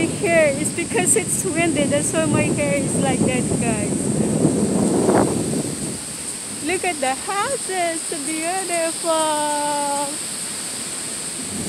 my hair. It's because it's windy. That's why my hair is like that, guys. Look at the houses. Beautiful.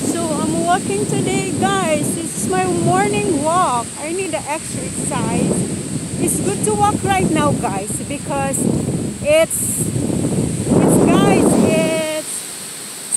So I'm walking today, guys. It's my morning walk. I need the exercise. It's good to walk right now, guys, because it's it's guys, it's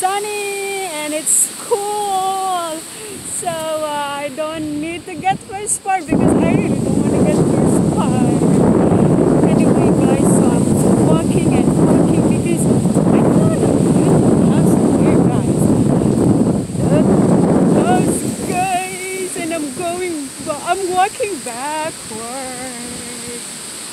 sunny and it's cool. So uh, I don't need to get first part because I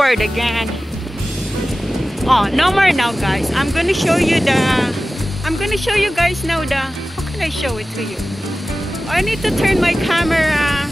backward again. Oh, no more now, guys. I'm gonna show you the. I'm gonna show you guys now the. How can I show it to you? I need to turn my camera.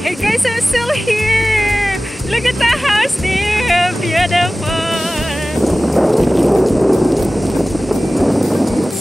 Hey guys, I'm still here. Look at the house there. Beautiful.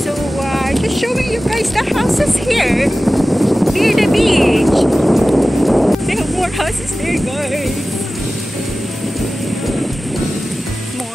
So, uh, just showing you guys the houses here near the beach. They have more houses there, guys.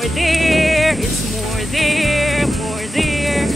More there, it's more there, more there.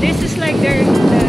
This is like their, the,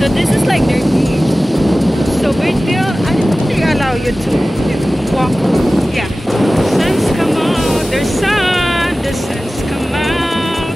so this is like their beach. So wait till, I think they allow you to walk. Yeah. Sun's come out, there's sun, the sun's come out.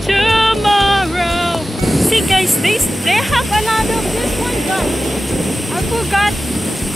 Tomorrow. See guys, they, they have a lot of this one guys. I forgot,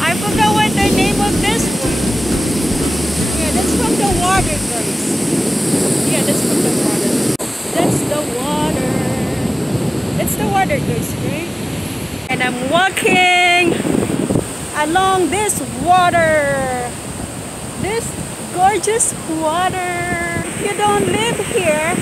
I forgot what the name of this that's from the water guys. Yeah, that's from the water. That's the water. That's the water guys, right? And I'm walking along this water. This gorgeous water. If you don't live here,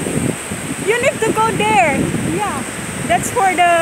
you need to go there. Yeah, that's for the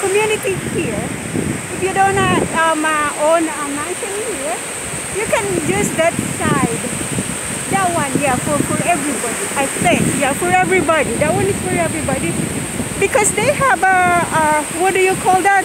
community here. If you don't uh, um, uh, own a mansion here, you can use that side. That one, yeah, for, for everybody. I think, yeah, for everybody. That one is for everybody because they have a, a what do you call that?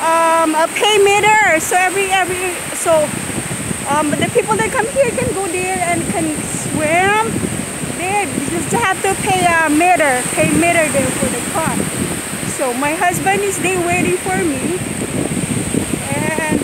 Um, a pay meter. So every every so um, the people that come here can go there and can swim there. Just have to pay a meter, pay meter there for the car. So my husband is there waiting for me, and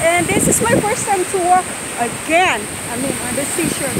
and this is my first time to walk again. I mean on the seashore,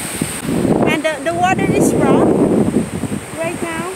and the, the water is rough right now.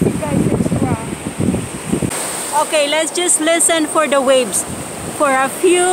See guys, it's rough. Okay, let's just listen for the waves for a few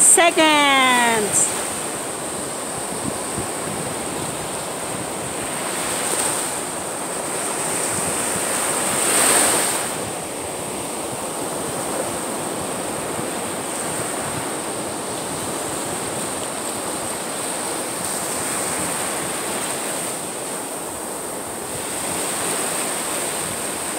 seconds.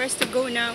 For us to go now.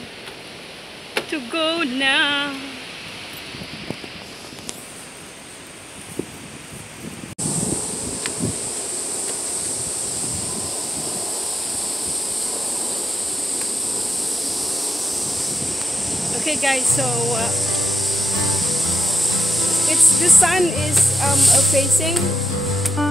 To go now. Okay guys, so uh, it's the sun is um facing.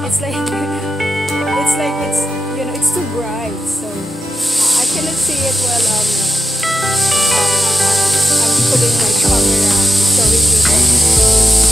It's like it's like it's you know it's too bright, so cannot see it um, um I'm putting my camera showing you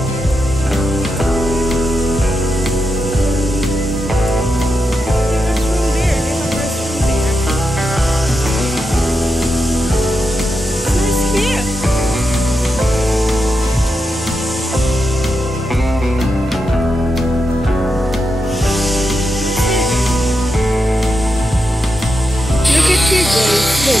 Look.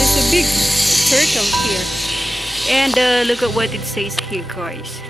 There's a big turtle here. And uh, look at what it says here, guys.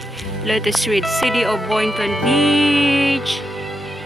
Let us read City of Boynton Beach.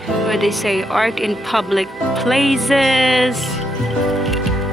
Where they say art in public places.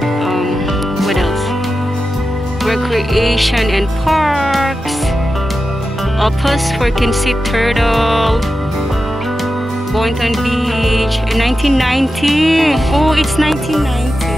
Um, what else? Recreation and parks. Opus for Kinsey Turtle. Boynton Beach in 1990. Oh, it's 1990.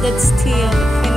That's still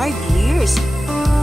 five years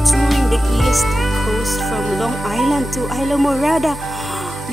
touring the east coast from Long Island to Islamorada.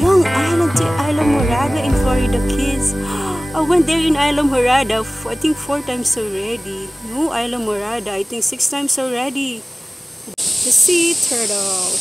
Long Island to Islamorada in Florida, kids. I went there in Isla Morada, I think four times already. No, Islamorada, I think six times already. The sea turtle.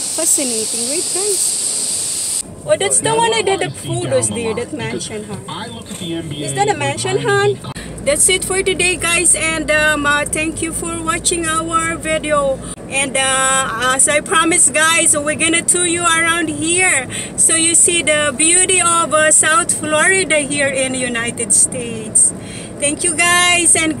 Fascinating, right guys? Oh, that's the one I did the photos there, that mansion, huh? I look at the NBA Is that a mansion, my- That's it for today, guys, and um, uh, thank you for watching our video. And uh, as I promised, guys, we're gonna tour you around here, so you see the beauty of uh, South Florida here in the United States. Thank you, guys, and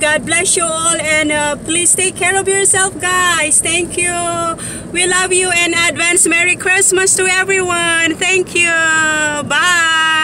God bless you all. And uh, please take care of yourself, guys. Thank you. We love you, and advance Merry Christmas to everyone. Thank you. Bye.